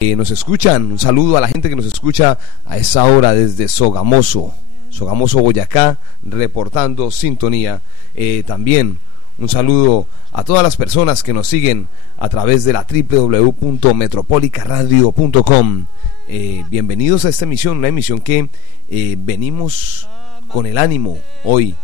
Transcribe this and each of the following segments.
nos escuchan. Un saludo a la gente que nos escucha a esa hora desde Sogamoso, Sogamoso Boyacá, reportando sintonía. Eh, también un saludo a todas las personas que nos siguen a través de la www.metropolicaradio.com. Eh, bienvenidos a esta emisión, una emisión que eh, venimos con el ánimo hoy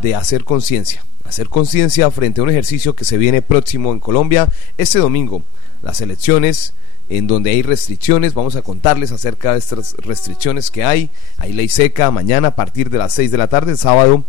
de hacer conciencia, hacer conciencia frente a un ejercicio que se viene próximo en Colombia este domingo, las elecciones en donde hay restricciones, vamos a contarles acerca de estas restricciones que hay, hay ley seca mañana a partir de las 6 de la tarde, sábado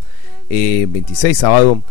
26, eh, sábado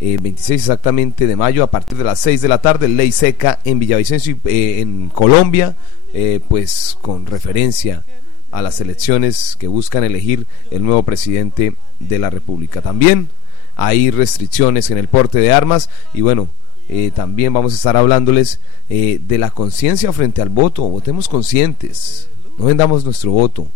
26 exactamente de mayo a partir de las 6 de la tarde, ley seca en Villavicencio, en Colombia, eh, pues con referencia a las elecciones que buscan elegir el nuevo presidente de la República. También hay restricciones en el porte de armas y bueno, eh, también vamos a estar hablándoles eh, de la conciencia frente al voto. Votemos conscientes, no vendamos nuestro voto,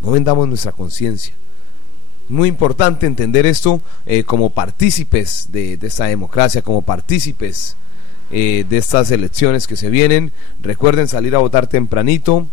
no vendamos nuestra conciencia. Muy importante entender esto como partícipes de, de esta democracia, como partícipes eh, de estas elecciones que se vienen. Recuerden salir a votar tempranito.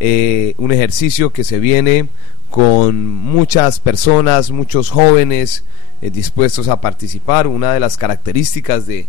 Eh, un ejercicio que se viene con muchas personas, muchos jóvenes eh, dispuestos a participar. Una de las características de,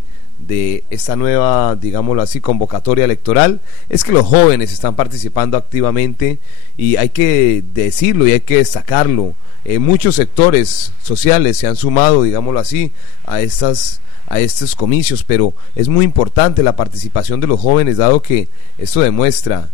de esta nueva, digámoslo así, convocatoria electoral es que los jóvenes están participando activamente y hay que decirlo y hay que destacarlo. muchos sectores sociales se han sumado, digámoslo así, a estas a estos comicios, pero es muy importante la participación de los jóvenes, dado que esto demuestra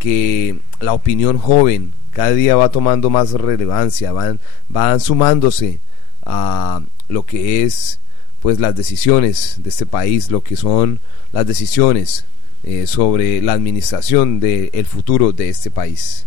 que la opinión joven cada día va tomando más relevancia, van, van sumándose a lo que es pues las decisiones de este país, lo que son las decisiones eh, sobre la administración del futuro de este país.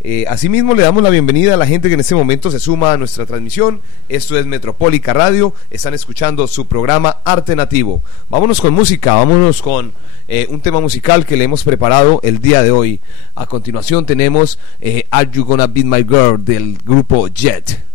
Eh, asimismo, le damos la bienvenida a la gente que en este momento se suma a nuestra transmisión. Esto es Metropólica Radio. Están escuchando su programa Arte Nativo. Vámonos con música, vámonos con eh, un tema musical que le hemos preparado el día de hoy. A continuación tenemos eh, Are You Gonna Be My Girl del grupo Jet.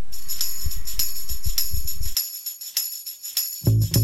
Thank you.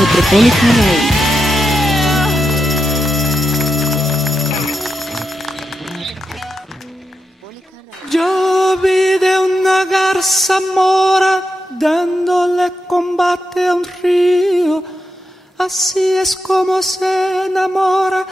Metropolitan Radio. Yo una garza mora dándole combate a un río. Así es como se enamora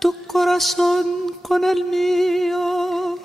tu corazón con el mío.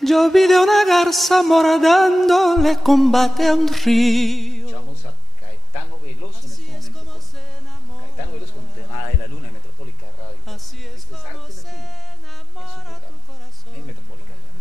Yo vi de una garza mora dándole combate a un río.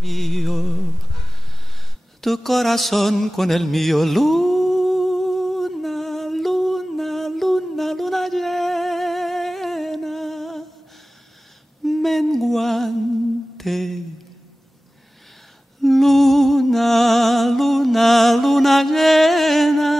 Mío, tu corazón con el mío, luna, luna, luna, luna llena, menguante. Luna, luna, luna llena,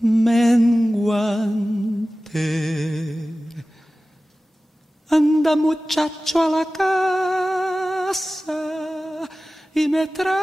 menguante. Anda muchacho a la y me trae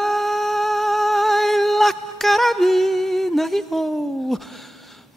la carabina y oh,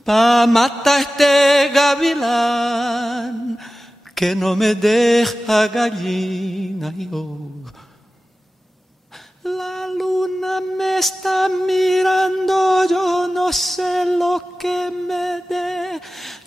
pa matar este gavilán que no me deja gallina y oh. La luna me está mirando, yo no sé lo que me dé.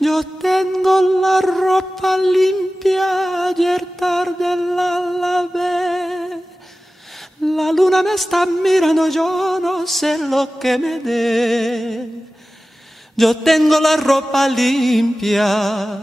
Yo tengo la ropa limpia, ayer tarde la lavé. La luna me está mirando, yo no sé lo que me dé. Yo tengo la ropa limpia.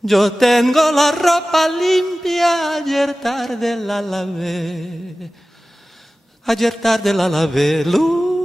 Yo tengo la ropa limpia, ayer tarde la lavé. Ayer tarde la lavé. Luna,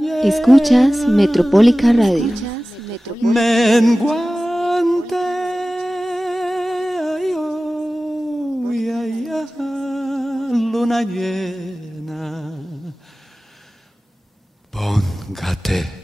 Escuchas Metropólica Radio. Menguante. Ay, oh, ay, ay, ajá, luna llena. Póngate.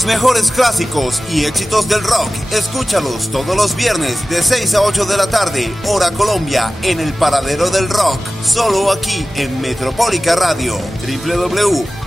Los mejores clásicos y éxitos del rock, escúchalos todos los viernes de 6 a 8 de la tarde, hora Colombia, en el Paradero del Rock, solo aquí en Metropólica Radio,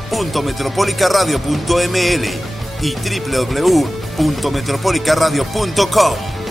www.metropolicaradio.ml y www.metropolicaradio.com.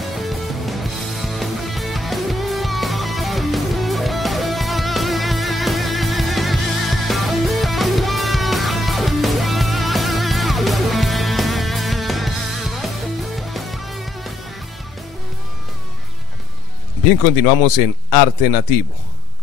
Bien, continuamos en Arte Nativo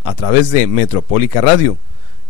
a través de Metropólica Radio.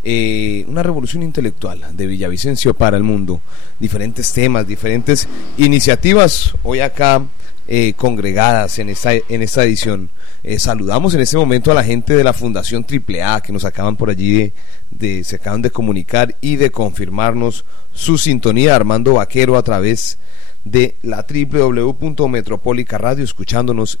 Eh, una revolución intelectual de Villavicencio para el mundo. Diferentes temas, diferentes iniciativas hoy acá eh, congregadas en esta, en esta edición. Eh, saludamos en este momento a la gente de la Fundación AAA que nos acaban por allí de, de- se acaban de comunicar y de confirmarnos su sintonía Armando Vaquero a través de la www.metropolica radio escuchándonos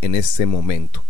en este momento.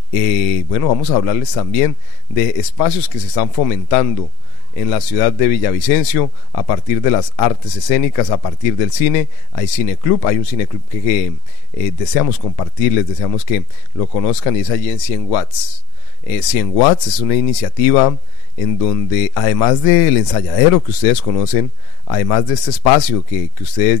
Eh, bueno, vamos a hablarles también de espacios que se están fomentando en la ciudad de Villavicencio a partir de las artes escénicas, a partir del cine. Hay cineclub, hay un cineclub que, que, eh, deseamos compartirles, deseamos que lo conozcan y es allí en 100 watts. Eh, 100 watts es una iniciativa en donde además del ensayadero que ustedes conocen, además de este espacio que, que ustedes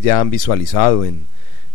ya han visualizado en,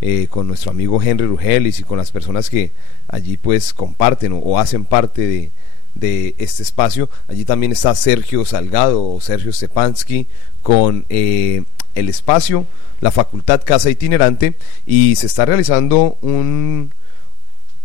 eh, con nuestro amigo Henry Rugelis y con las personas que allí pues comparten o, hacen parte de, de este espacio. Allí también está Sergio Salgado o Sergio Stepansky con eh, el espacio, la Facultad Casa Itinerante y se está realizando un,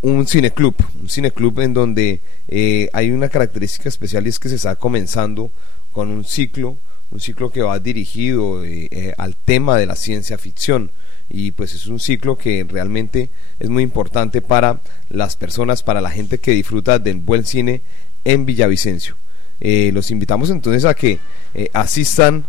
un cineclub, un cineclub en donde eh, hay una característica especial y es que se está comenzando con un ciclo, un ciclo que va dirigido eh, eh, al tema de la ciencia ficción y pues es un ciclo que realmente es muy importante para las personas, para la gente que disfruta del buen cine en Villavicencio. Eh, los invitamos entonces a que eh, asistan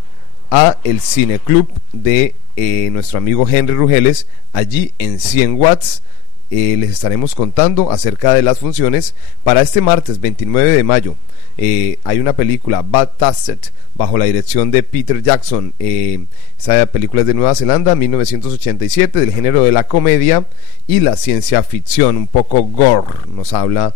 a el cineclub de eh, nuestro amigo Henry Rugeles allí en 100 watts. Les estaremos contando acerca de las funciones para este martes 29 de mayo. Eh, hay una película, Bad Tasted, bajo la dirección de Peter Jackson. Eh, esa película es de Nueva Zelanda, 1987, del género de la comedia y la ciencia ficción, un poco gore. Nos habla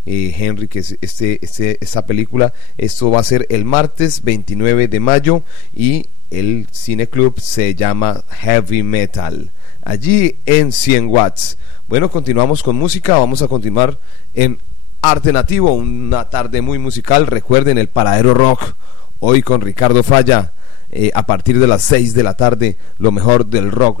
eh, Henry que es este, este, esta película. Esto va a ser el martes 29 de mayo y el cineclub se llama Heavy Metal. Allí en 100 watts. Bueno, continuamos con música. Vamos a continuar en Arte Nativo, una tarde muy musical. Recuerden el Paradero Rock, hoy con Ricardo Falla, eh, a partir de las 6 de la tarde, lo mejor del rock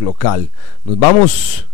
local. Nos vamos,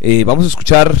eh, vamos a escuchar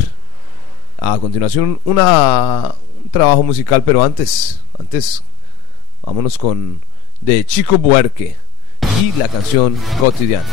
a continuación una, un trabajo musical, pero antes, antes, vámonos con de Chico Buerque y la canción Cotidiana.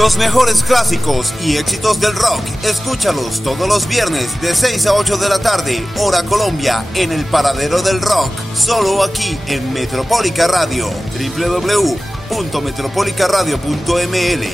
Los mejores clásicos y éxitos del rock, escúchalos todos los viernes de 6 a 8 de la tarde, hora Colombia, en el Paradero del Rock, solo aquí en Metropólica Radio, www.metropolicaradio.ml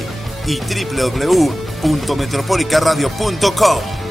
y www.metropolicaradio.com.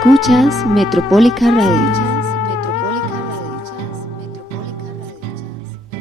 Escuchas Metropólica Radio.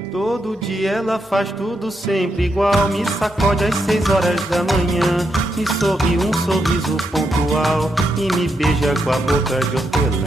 Todo dia ela faz tudo sempre igual. Me sacode às seis horas da manhã. Me sorri um sorriso pontual. E me beija com a boca de hortelã.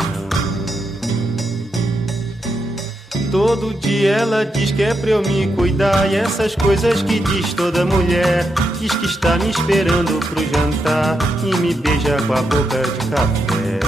Todo dia ela diz que é pra eu me cuidar. E essas coisas que diz toda mulher. Diz que está me esperando pro jantar. E me beija com a boca de café.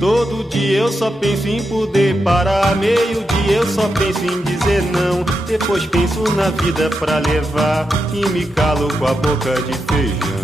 Todo dia eu só penso em poder parar. Meio dia eu só penso em dizer não. Depois penso na vida pra levar. E me calo com a boca de feijão.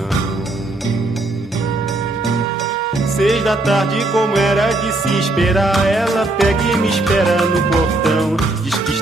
Seis da tarde, como era de se esperar. Ela pega e me espera no portão.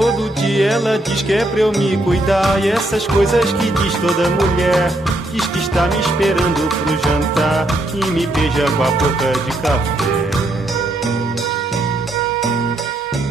Todo dia ela diz que é pra eu me cuidar. E essas coisas que diz toda mulher. Diz que está me esperando pro jantar. E me beija com a boca de café.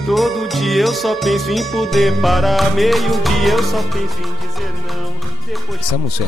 Todo dia eu só penso em poder parar. Meio dia eu só penso em dizer não. Depois Estamos en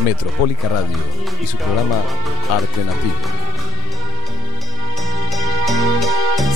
Metropólica Radio y su programa Arte Nativo.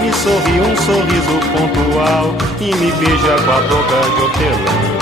Me sorri um sorriso pontual e me beija com a boca de hortelã.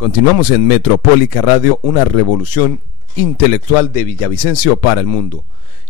Continuamos en Metropólica Radio, una revolución intelectual de Villavicencio para el mundo.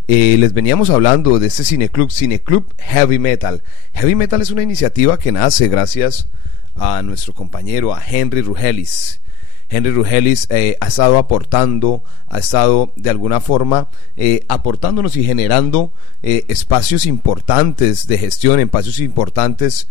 Eh, les veníamos hablando de este cineclub, Cineclub Heavy Metal. Heavy Metal es una iniciativa que nace gracias a nuestro compañero, a Henry Rugelis. Henry Rugelis eh, ha estado aportando, ha estado de alguna forma eh, aportándonos y generando espacios importantes de gestión, espacios importantes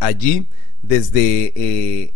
allí desde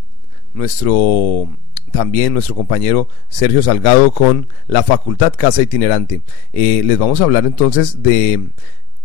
nuestro también nuestro compañero Sergio Salgado con la Facultad Casa Itinerante. Eh, les vamos a hablar entonces de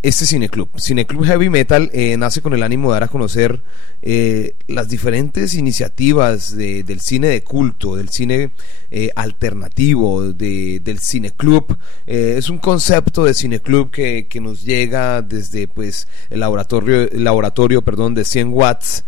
este cineclub. Cineclub Heavy Metal eh, nace con el ánimo de dar a conocer eh, las diferentes iniciativas de- del cine de culto, del cine eh, alternativo, de- del cineclub. Eh, es un concepto de cineclub que, que nos llega desde pues el laboratorio, laboratorio perdón, de 100 watts.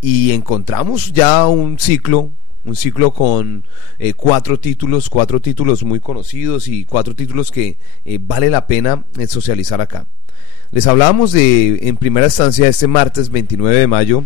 Y encontramos ya un ciclo un ciclo con eh, cuatro títulos, cuatro títulos muy conocidos y cuatro títulos que eh, vale la pena eh, socializar acá. Les hablábamos de, en primera instancia, este martes 29 de mayo,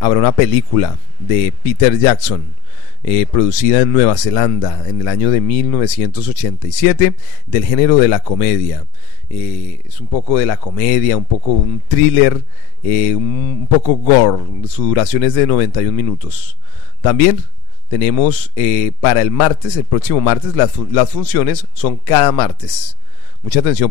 habrá una película de Peter Jackson, eh, producida en Nueva Zelanda en el año de 1987, del género de la comedia. Eh, es un poco de la comedia, un poco un thriller, eh, un, poco gore, su duración es de 91 minutos. También tenemos eh, para el martes, el próximo martes, las, las funciones son cada martes. Mucha atención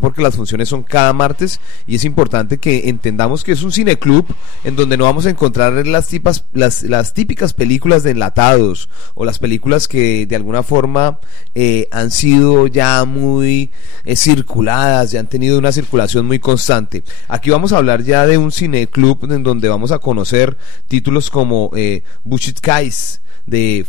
porque las funciones son cada martes y es importante que entendamos que es un cineclub en donde no vamos a encontrar las, tipas, las, las típicas películas de enlatados o las películas que de alguna forma eh, han sido ya muy eh, circuladas, ya han tenido una circulación muy constante. Aquí vamos a hablar ya de un cineclub en donde vamos a conocer títulos como eh, Bushit Guys de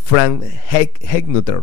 Frank Hegnutter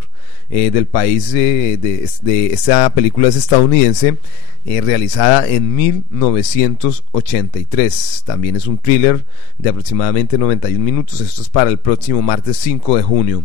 eh, del país eh, de, de esta película es estadounidense eh, realizada en 1983 también es un thriller de aproximadamente 91 minutos. Esto es para el próximo martes 5 de junio.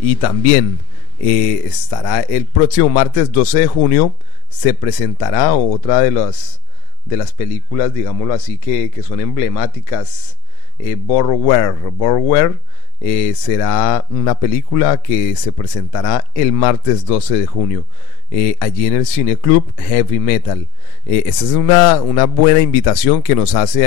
Y también eh, estará el próximo martes 12 de junio. Se presentará otra de las de las películas digámoslo así que, que son emblemáticas eh, Borroware. Eh, será una película que se presentará el martes 12 de junio. eh, allí en el Cine Club Heavy Metal. Eh, esta es una, una buena invitación que nos hace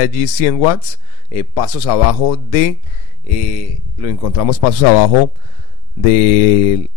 allí 100 watts, eh, pasos abajo de, eh, lo encontramos pasos abajo de,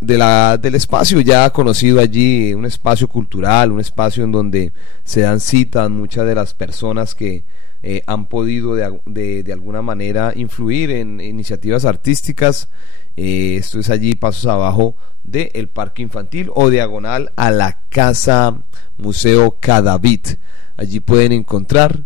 de la, del espacio ya conocido allí, un espacio cultural, un espacio en donde se dan citas muchas de las personas que eh, han podido de, de- alguna manera influir en iniciativas artísticas. Eh, esto es allí pasos abajo del parque infantil o diagonal a la casa museo Cadavit. Allí pueden encontrar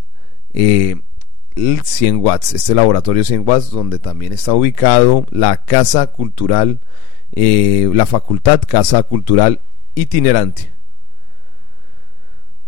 eh, el 100 watts, este laboratorio 100 watts, donde también está ubicado la Casa Cultural, la Facultad Casa Cultural Itinerante.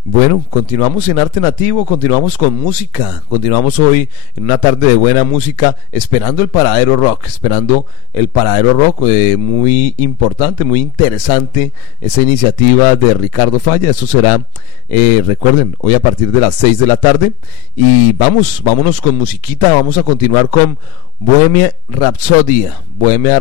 Bueno, continuamos en arte nativo, continuamos con música, continuamos hoy en una tarde de buena música, esperando el paradero rock, esperando el paradero rock, eh, muy importante, muy interesante esa iniciativa de Ricardo Falla, eso será, eh, recuerden, hoy a partir de las 6 de la tarde, y vamos, vámonos con musiquita, vamos a continuar con Bohemia Rhapsodia, Bohemia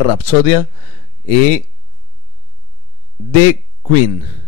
Rhapsodia eh, de Queen.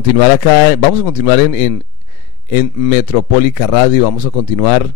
Continuar acá, vamos a continuar en, en, en Metropólica Radio, vamos a continuar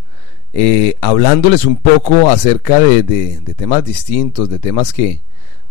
eh, hablándoles un poco acerca de, de- temas distintos, de temas que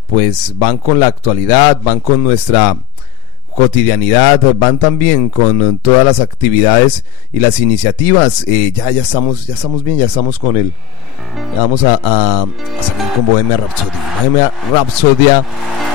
pues van con la actualidad, van con nuestra cotidianidad, van también con todas las actividades y las iniciativas. Eh, ya, ya estamos, ya estamos bien, ya estamos con el, vamos a, a- a salir con Bohemia Rhapsody, Bohemia Rhapsodia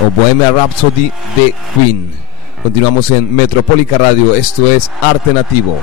o Bohemia Rhapsody de Queen. Continuamos en Metropólica Radio, esto es Arte Nativo.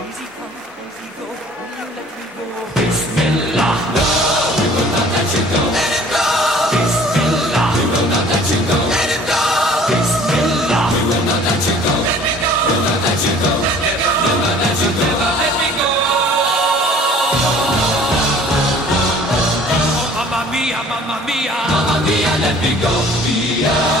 Gospiar.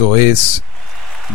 Es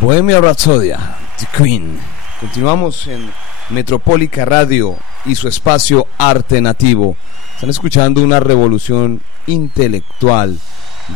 Bohemia Rhapsodia, The Queen. Continuamos en Metropólica Radio y su espacio Arte Nativo. Están escuchando una revolución intelectual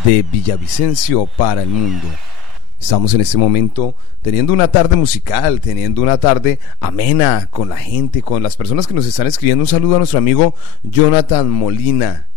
de Villavicencio para el mundo. Estamos en este momento teniendo una tarde musical, teniendo una tarde amena con la gente, con las personas que nos están escribiendo. Un saludo a nuestro amigo Jonathan Molina.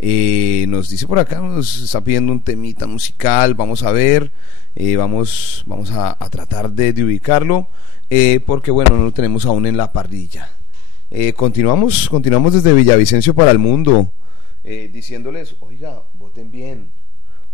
Eh, nos dice por acá, nos está pidiendo un temita musical, vamos a ver, eh, vamos, vamos a, tratar de, ubicarlo, eh, porque bueno, no lo tenemos aún en la parrilla. Eh, continuamos, continuamos desde Villavicencio para el mundo, diciéndoles, oiga, voten bien,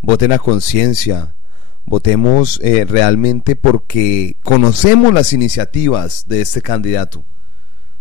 voten a conciencia, votemos realmente porque conocemos las iniciativas de este candidato,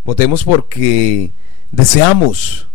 votemos porque deseamos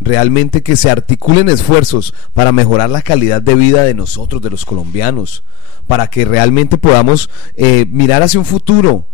realmente que se articulen esfuerzos para mejorar la calidad de vida de nosotros, de los colombianos, para que realmente podamos eh, mirar hacia un futuro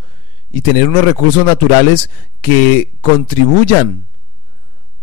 y tener unos recursos naturales que contribuyan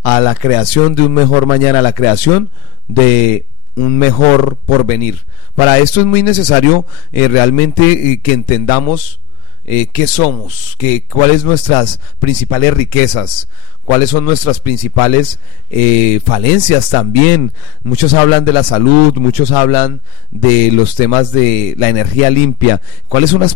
a la creación de un mejor mañana, a la creación de un mejor porvenir. Para esto es muy necesario eh, realmente eh, que entendamos eh, qué somos, qué, cuáles nuestras principales riquezas, cuáles son nuestras principales eh, falencias también. Muchos hablan de la salud, muchos hablan de los temas de la energía limpia. ¿Cuáles son las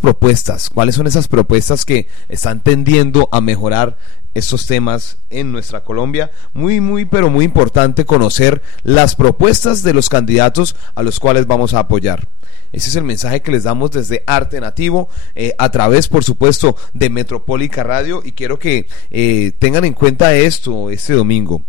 propuestas? ¿Cuáles son esas propuestas que están tendiendo a mejorar estos temas en nuestra Colombia. Muy, muy, pero muy importante conocer las propuestas de los candidatos a los cuales vamos a apoyar. Ese es el mensaje que les damos desde Arte Nativo, eh, a través, por supuesto, de Metropólica Radio. Y quiero que eh, tengan en cuenta esto este domingo.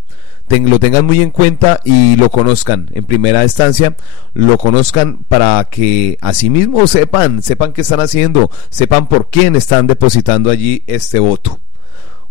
lo tengan muy en cuenta y lo conozcan en primera instancia, lo conozcan para que asimismo sepan, sepan qué están haciendo, sepan por quién están depositando allí este voto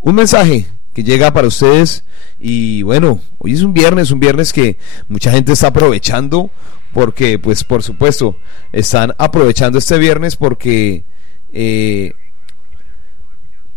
un mensaje que llega para ustedes y bueno, hoy es un viernes, un viernes que mucha gente está aprovechando porque pues por supuesto están aprovechando este viernes porque eh,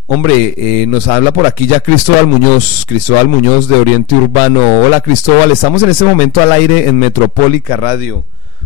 hombre eh, nos habla por aquí ya Cristóbal Muñoz Cristóbal Muñoz de Oriente Urbano. Hola Cristóbal estamos en este momento al aire en Metropólica Radio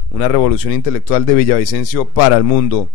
una revolución intelectual de Villavicencio para el mundo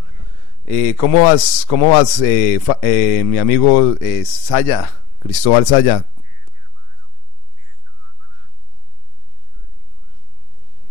eh, ¿Cómo vas, cómo vas eh, eh, mi amigo eh, Saya, Cristóbal Saya?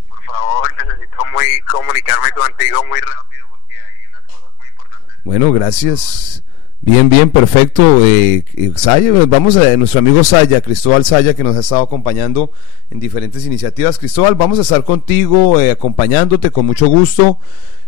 Por favor, necesito muy comunicarme contigo muy rápido porque hay unas cosas muy importantes. Bueno, gracias. Bien, bien, perfecto. Eh, eh, Saya, vamos a nuestro amigo Saya, Cristóbal Saya, que nos ha estado acompañando en diferentes iniciativas. Cristóbal, vamos a estar contigo, eh, acompañándote con mucho gusto.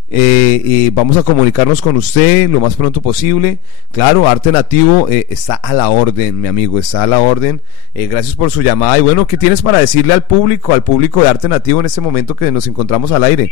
Eh, y vamos a comunicarnos con usted lo más pronto posible. Claro, Arte Nativo eh, está a la orden, mi amigo, está a la orden. Eh, gracias por su llamada. Y bueno, ¿qué tienes para decirle al público, al público de Arte Nativo en este momento que nos encontramos al aire?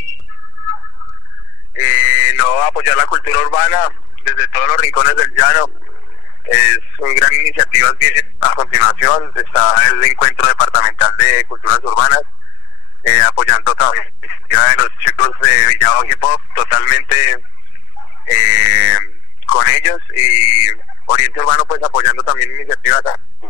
Eh, no, apoyar la cultura urbana desde todos los rincones del llano. Es una gran iniciativa. A continuación está el encuentro departamental de culturas urbanas eh, apoyando también de los chicos de Villado Hip Hop, totalmente eh, con ellos y Oriente Urbano pues apoyando también iniciativas,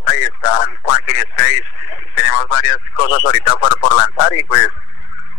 ahí están Quantum Space, tenemos varias cosas ahorita por, por lanzar y pues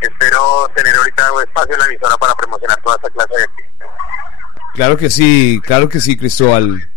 espero tener ahorita un espacio en la emisora para promocionar toda esta clase de. Claro que sí, claro que sí, Cristóbal.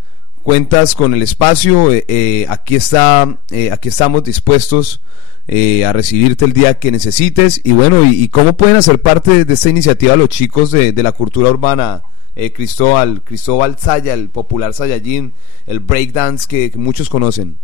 Cuentas con el espacio, eh, eh, aquí está, eh, aquí estamos dispuestos eh, a recibirte el día que necesites. Y bueno, y, cómo pueden hacer parte de esta iniciativa los chicos de, de la cultura urbana? Eh, Cristóbal, Cristóbal Saya, el popular Saiyajin, el breakdance que, muchos conocen.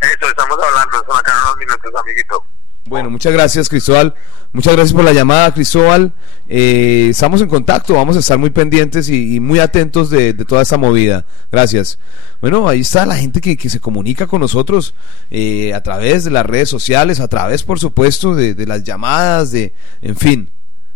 Eso, estamos hablando, son acá unos minutos, amiguito. Bueno, muchas gracias Cristóbal, muchas gracias por la llamada Cristóbal, eh, estamos en contacto, vamos a estar muy pendientes y, muy atentos de, toda esta movida, gracias. Bueno, ahí está la gente que, se comunica con nosotros eh, a través de las redes sociales, a través por supuesto de, de las llamadas, de, en fin.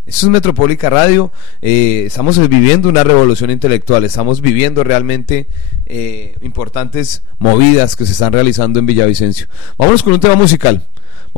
Esto es Metropólica Radio, eh, estamos viviendo una revolución intelectual, estamos viviendo realmente eh, importantes movidas que se están realizando en Villavicencio. Vámonos con un tema musical.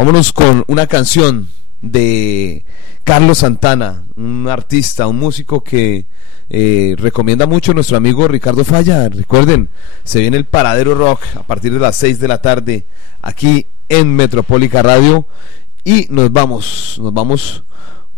Vámonos con una canción de Carlos Santana, un artista, un músico que eh, recomienda mucho nuestro amigo Ricardo Falla. Recuerden, se viene el Paradero Rock a partir de las 6 de la tarde aquí en Metropólica Radio y nos vamos, nos vamos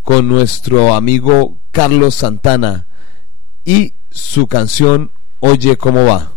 con nuestro amigo Carlos Santana y su canción Oye cómo va.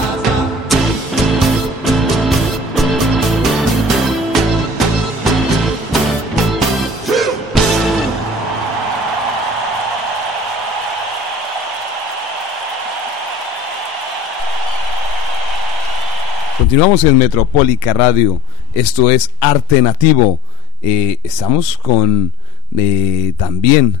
Continuamos en Metropólica Radio. Esto es Arte Nativo. Eh, estamos con eh, también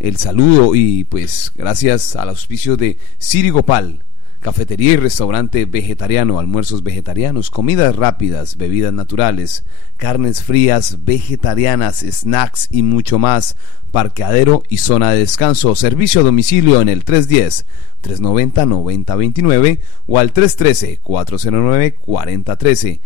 el saludo y pues gracias al auspicio de Siri Gopal, cafetería y restaurante vegetariano, almuerzos vegetarianos, comidas rápidas, bebidas naturales, carnes frías, vegetarianas, snacks y mucho más, parqueadero y zona de descanso, servicio a domicilio en el 310 390-9029 o al 313-409-4013.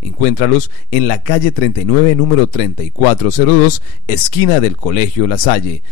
Encuéntralos en la calle 39, número 3402, esquina del Colegio La Salle.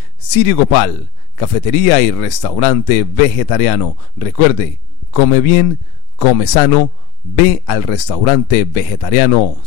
Gopal, cafetería y restaurante vegetariano. Recuerde, come bien, come sano, ve al restaurante vegetariano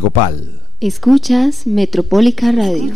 Gopal. Escuchas Metropólica Radio.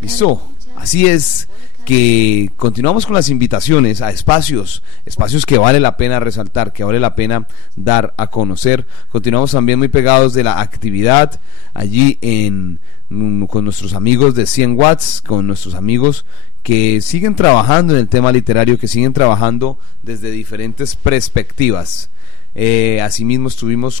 Listo, así es que continuamos con las invitaciones a espacios, espacios que vale la pena resaltar, que vale la pena dar a conocer. Continuamos también muy pegados de la actividad allí en mm, con nuestros amigos de 100 watts, con nuestros amigos que siguen trabajando en el tema literario, que siguen trabajando desde diferentes perspectivas. Eh, asimismo estuvimos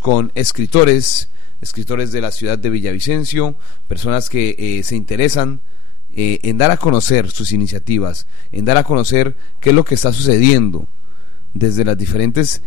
con escritores, escritores de la ciudad de Villavicencio, personas que eh, se interesan eh, en dar a conocer sus iniciativas, en dar a conocer qué es lo que está sucediendo desde las diferentes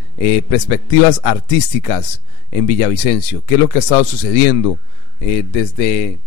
perspectivas artísticas en Villavicencio, qué es lo que ha estado sucediendo desde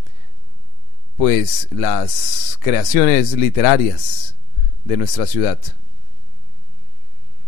pues las creaciones literarias de nuestra ciudad.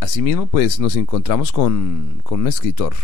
Asimismo, pues nos encontramos con, con un escritor,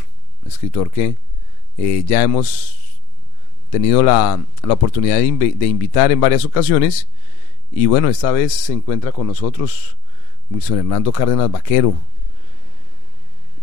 un escritor que ya hemos tenido la, la oportunidad de, de, invitar en varias ocasiones y bueno, esta vez se encuentra con nosotros Wilson Hernando Cárdenas Vaquero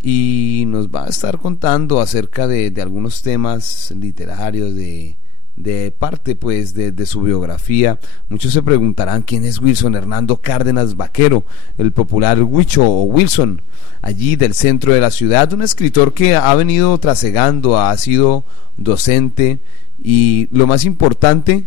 y nos va a estar contando acerca de, de algunos temas literarios, de, de parte pues de, su biografía. Muchos se preguntarán quién es Wilson Hernando Cárdenas Vaquero, el popular Huicho o Wilson, allí del centro de la ciudad, un escritor que ha venido trasegando, ha sido docente y lo más importante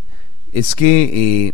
es que eh,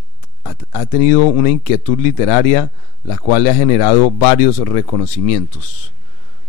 ha, tenido una inquietud literaria la cual le ha generado varios reconocimientos.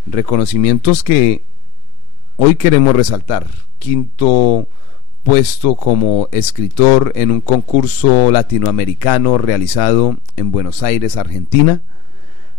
Reconocimientos que hoy queremos resaltar. Quinto puesto como escritor en un concurso latinoamericano realizado en Buenos Aires, Argentina.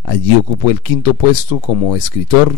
Allí ocupó el quinto puesto como escritor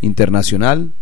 internacional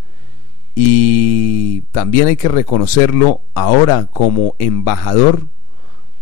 y también hay que reconocerlo ahora como embajador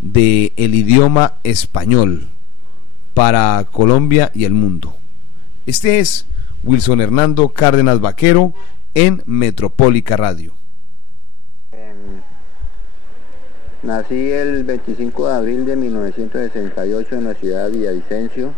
del el idioma español para Colombia y el mundo. Este es Wilson Hernando Cárdenas Vaquero en Metropólica Radio. Nací el 25 de abril de 1968 en la ciudad de Villavicencio.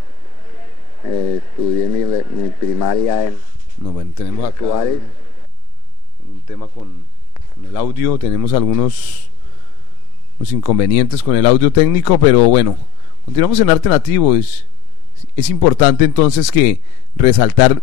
Eh, estudié mi, mi, primaria en no, bueno, tenemos acá un tema con, el audio, tenemos algunos inconvenientes con el audio técnico, pero bueno, continuamos en arte nativo. Es, es importante entonces que resaltar,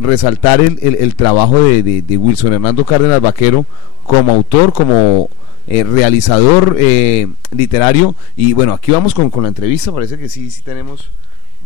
resaltar el, el, trabajo de, de, Wilson Hernando Cárdenas Vaquero como autor, como eh, realizador eh, literario. Y bueno, aquí vamos con, con la entrevista, parece que sí, sí tenemos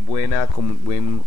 buena, con, buen,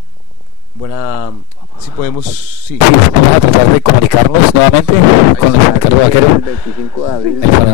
buena si podemos, sí. vamos a tratar de comunicarnos nuevamente con Ricardo Vaquero. El 25 de abril de en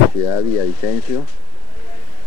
la ciudad de Villavicencio.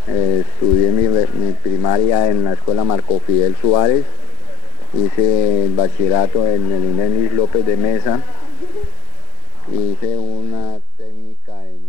Eh, estudié mi, mi, primaria en la escuela Marco Fidel Suárez. Hice el bachillerato en el Inés López de Mesa. Hice una técnica en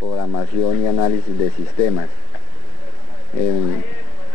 programación y análisis de sistemas.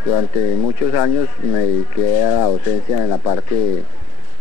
Durante muchos años me dediqué a la docencia en la parte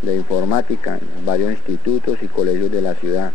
de informática en varios institutos y colegios de la ciudad.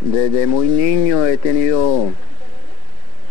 Desde muy niño he tenido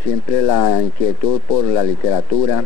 siempre la inquietud por la literatura.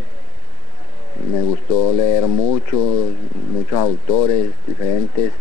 Me gustó leer muchos, muchos autores diferentes,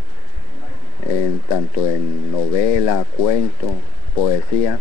en, tanto en novela, cuento, poesía.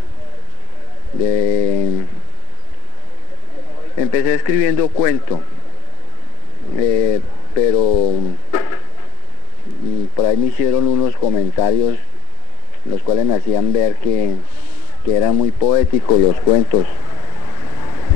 De, Empecé escribiendo cuento, eh, pero mm, por ahí me hicieron unos comentarios los cuales me hacían ver que, que eran muy poéticos los cuentos.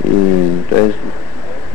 Y entonces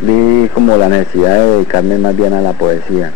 vi como la necesidad de dedicarme más bien a la poesía.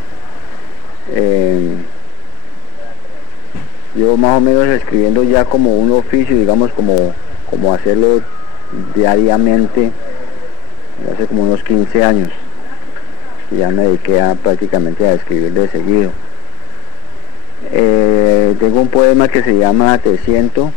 Eh, yo más o menos escribiendo ya como un oficio, digamos, como, como hacerlo diariamente, hace como unos 15 años. Ya me dediqué a, prácticamente a escribir de seguido. Eh, tengo un poema que se llama Te siento,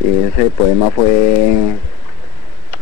y ese poema fue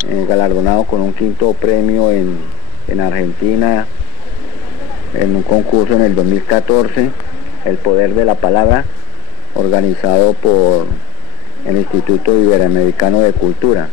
eh, galardonado con un quinto premio en, en Argentina en un concurso en el 2014, El Poder de la Palabra, organizado por el Instituto Iberoamericano de Cultura.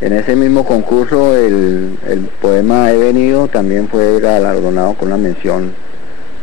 En, ese mismo concurso el, el poema He venido también fue galardonado con una mención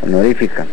honorífica.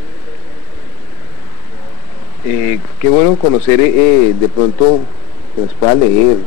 Eh, qué bueno conocer eh, de pronto que nos pueda leer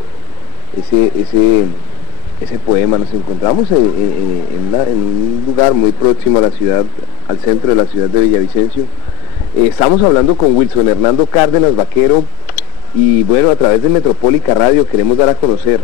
ese, ese, ese poema. Nos encontramos en, en un lugar muy próximo a la ciudad, al centro de la ciudad de Villavicencio. Eh, estamos hablando con Wilson Hernando Cárdenas Vaquero y bueno, a través de Metropólica Radio queremos dar a conocer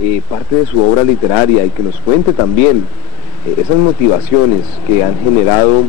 eh, parte de su obra literaria y que nos cuente también eh, esas motivaciones que han generado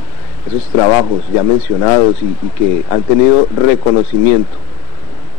esos trabajos ya mencionados y, que han tenido reconocimiento,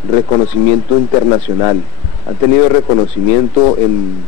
reconocimiento internacional, han tenido reconocimiento en,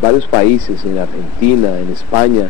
varios países, en Argentina, en España,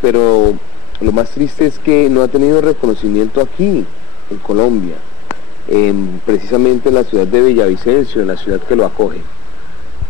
pero lo más triste es que no ha tenido reconocimiento aquí, en Colombia, en- precisamente en la ciudad de Villavicencio, en la ciudad que lo acoge.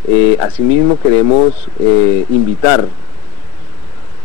Eh, asimismo queremos eh, invitar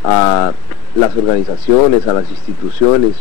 a las organizaciones, a las instituciones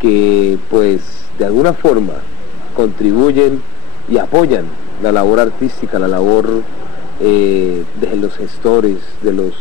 que pues de alguna forma contribuyen y apoyan la labor artística, la labor eh, de los gestores, de los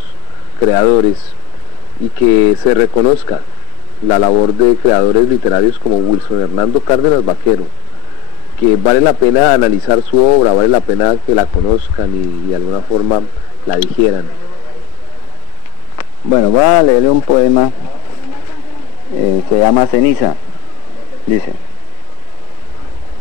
creadores y que se reconozca la labor de creadores literarios como Wilson Hernando Cárdenas Vaquero, que vale la pena analizar su obra, vale la pena que la conozcan y, de alguna forma la digieran. Bueno, voy a leerle un poema, eh, se llama Ceniza. Dice,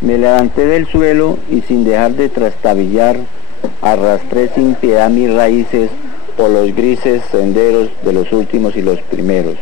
me levanté del suelo y sin dejar de trastabillar, arrastré sin piedad mis raíces por los grises senderos de los últimos y los primeros,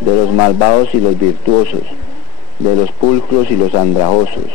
de los malvados y los virtuosos, de los pulcros y los andrajosos.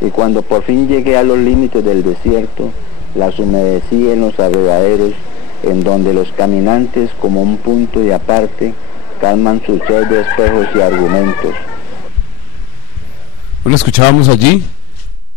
Y cuando por fin llegué a los límites del desierto, las humedecí en los abrevaderos, en donde los caminantes, como un punto de aparte, calman su sed de espejos y argumentos. Bueno, escuchábamos allí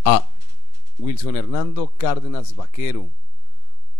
a Wilson Hernando Cárdenas Vaquero,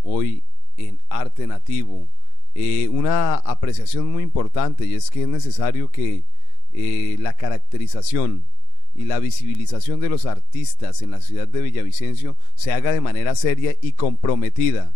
hoy en Arte Nativo. Eh, una apreciación muy importante y es que es necesario que eh, la caracterización y la visibilización de los artistas en la ciudad de Villavicencio se haga de manera seria y comprometida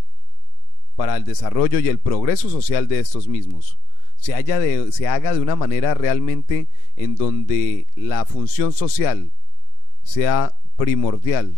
para el desarrollo y el progreso social de estos mismos. Se, haya de- se haga de una manera realmente en donde la función social sea primordial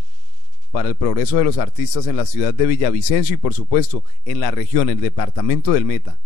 para el progreso de los artistas en la ciudad de Villavicencio y por supuesto en la región, el departamento del Meta.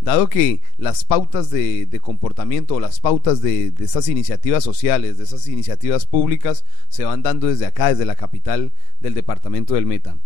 Dado que las pautas de, de comportamiento o las pautas de, de estas iniciativas sociales, de esas iniciativas públicas, se van dando desde acá, desde la capital del departamento del Meta.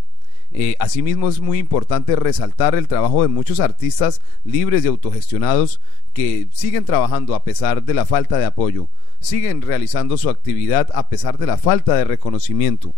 Eh, asimismo es muy importante resaltar el trabajo de muchos artistas libres y autogestionados que siguen trabajando a pesar de la falta de apoyo, siguen realizando su actividad a pesar de la falta de reconocimiento.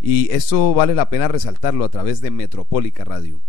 Y esto vale la pena resaltarlo a través de Metropólica Radio.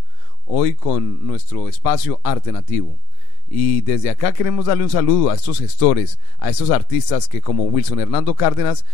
Hoy con nuestro espacio Arte Nativo. Y desde acá queremos darle un saludo a estos gestores, a estos artistas que como Wilson Hernando Cárdenas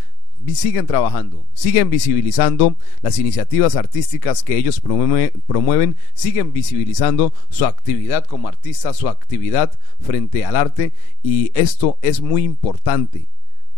siguen trabajando, siguen visibilizando las iniciativas artísticas que ellos promueve- promueven, siguen visibilizando su actividad como artista, su actividad frente al arte y esto es muy importante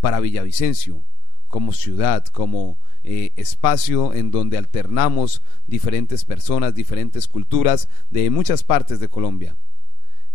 para Villavicencio como ciudad, como eh, espacio en donde alternamos diferentes personas, diferentes culturas de muchas partes de Colombia.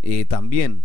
Eh, también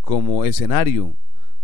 como escenario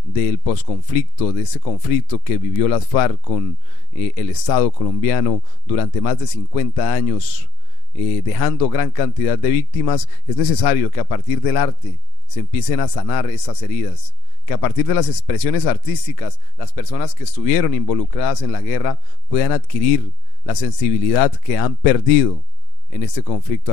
del posconflicto, de ese conflicto que vivió las FARC con eh, el Estado colombiano durante más de 50 años, dejando gran cantidad de víctimas, es necesario que a partir del arte se empiecen a sanar esas heridas, que a partir de las expresiones artísticas, las personas que estuvieron involucradas en la guerra puedan adquirir la sensibilidad que han perdido en este conflicto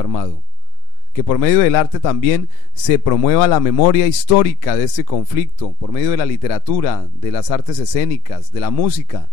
armado. Que por medio del arte también se promueva la memoria histórica de este conflicto, por medio de la literatura, de las artes escénicas, de la música,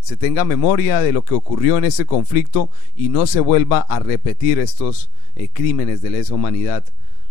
se tenga memoria de lo que ocurrió en ese conflicto y no se vuelva a repetir estos eh, crímenes de lesa humanidad,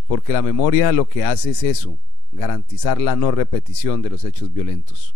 porque la memoria lo que hace es eso, garantizar la no repetición de los hechos violentos.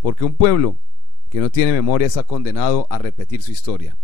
Porque un pueblo que no tiene memoria está condenado a repetir su historia.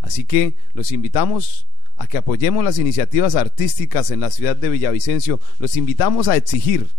Así que los invitamos a que apoyemos las iniciativas artísticas en la ciudad de Villavicencio, los invitamos a exigir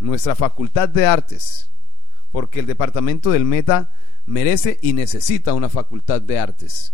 nuestra facultad de artes, porque el departamento del Meta merece y necesita una facultad de artes.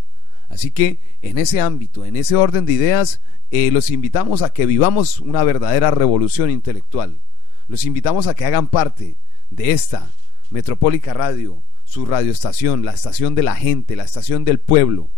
Así que en ese ámbito, en ese orden de ideas, eh, los invitamos a que vivamos una verdadera revolución intelectual. Los invitamos a que hagan parte de esta Metropólica Radio, su radioestación, la estación de la gente, la estación del pueblo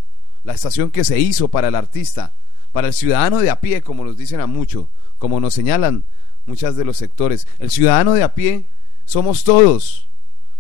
la estación que se hizo para el artista, para el ciudadano de a pie, como nos dicen a muchos, como nos señalan muchas de los sectores. El ciudadano de a pie somos todos,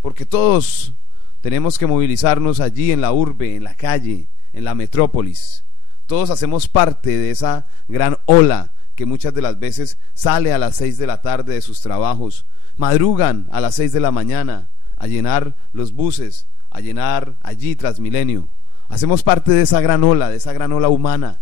porque todos tenemos que movilizarnos allí en la urbe, en la calle, en la metrópolis. Todos hacemos parte de esa gran ola que muchas de las veces sale a las seis de la tarde de sus trabajos, madrugan a las seis de la mañana a llenar los buses, a llenar allí Transmilenio. Hacemos parte de esa gran ola, de esa gran ola humana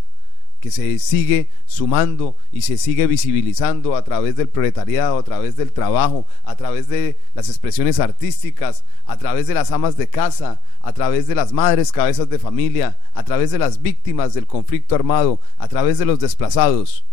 que se sigue sumando y se sigue visibilizando a través del proletariado, a través del trabajo, a través de las expresiones artísticas, a través de las amas de casa, a través de las madres cabezas de familia, a través de las víctimas del conflicto armado, a través de los desplazados.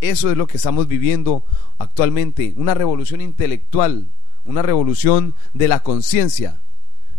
Eso es lo que estamos viviendo actualmente, una revolución intelectual, una revolución de la conciencia,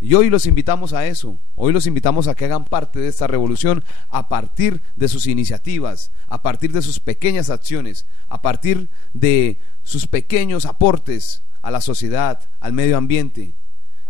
y hoy los invitamos a eso, hoy los invitamos a que hagan parte de esta revolución a partir de sus iniciativas, a partir de sus pequeñas acciones, a partir de sus pequeños aportes a la sociedad, al medio ambiente.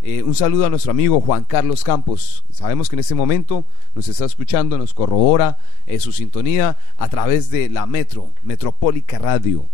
Eh, un saludo a nuestro amigo Juan Carlos Campos. Sabemos que en este momento nos está escuchando, nos corrobora eh, su sintonía a través de la Metro, Metropólica Radio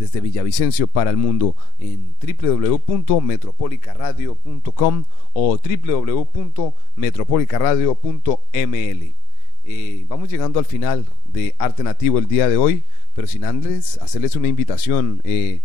desde Villavicencio para el mundo en www.metropolicaradio.com o www.metropolicaradio.ml. Eh, vamos llegando al final de Arte Nativo el día de hoy, pero sin antes hacerles una invitación. Eh,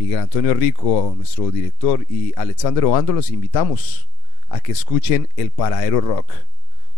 Miguel Antonio Rico, nuestro director, y Alexander Obando los invitamos a que escuchen el Paradero Rock.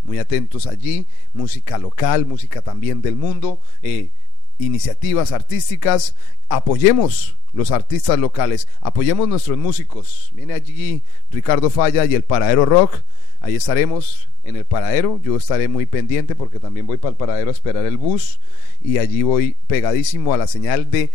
Muy atentos allí, música local, música también del mundo. Eh, iniciativas artísticas, apoyemos los artistas locales, apoyemos nuestros músicos. Viene allí Ricardo Falla y el Paradero Rock, ahí estaremos en el paradero, yo estaré muy pendiente porque también voy para el paradero a esperar el bus y allí voy pegadísimo a la señal de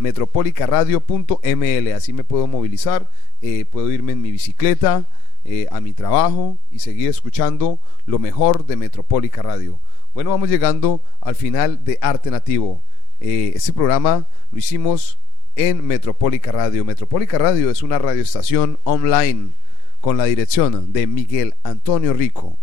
www.metropolicaradio.ml, así me puedo movilizar, eh, puedo irme en mi bicicleta, eh, a mi trabajo y seguir escuchando lo mejor de Metropólica Radio. Bueno, vamos llegando al final de Arte Nativo. Eh, este programa lo hicimos en Metropólica Radio. Metropólica Radio es una radioestación online con la dirección de Miguel Antonio Rico.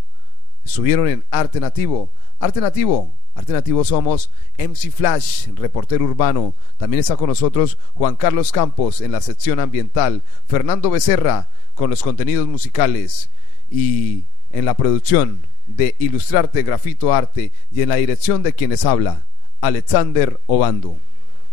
Estuvieron en Arte Nativo. Arte Nativo, Arte Nativo somos MC Flash, reportero urbano. También está con nosotros Juan Carlos Campos en la sección ambiental. Fernando Becerra con los contenidos musicales. Y en la producción de Ilustrarte Grafito Arte y en la dirección de quienes habla, Alexander Obando.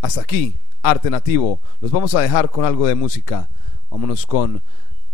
Hasta aquí, Arte Nativo. Los vamos a dejar con algo de música. Vámonos con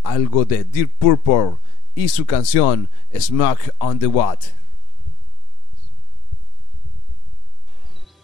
algo de Dear Purple y su canción Smoke on the Watt.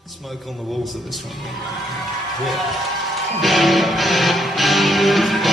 Smoke on the walls of this one. Come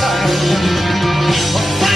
time.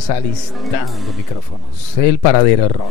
Estamos alistando micrófonos. El paradero rock.